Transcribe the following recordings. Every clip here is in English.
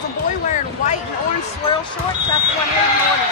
There's a boy wearing white and orange swirl shorts. That's the one here in the morning.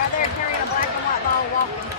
Right there carrying a black and white ball walking.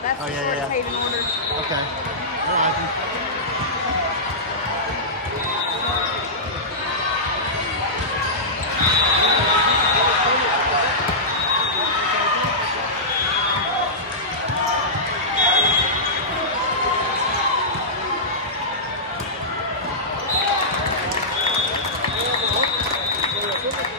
That's oh, the yeah, shorts yeah. Hayden ordered. Okay.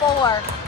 four.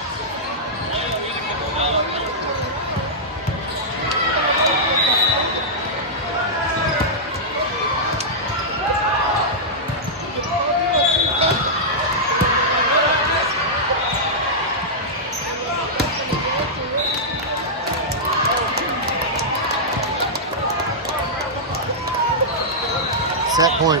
Set point.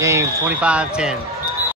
Game 25-10.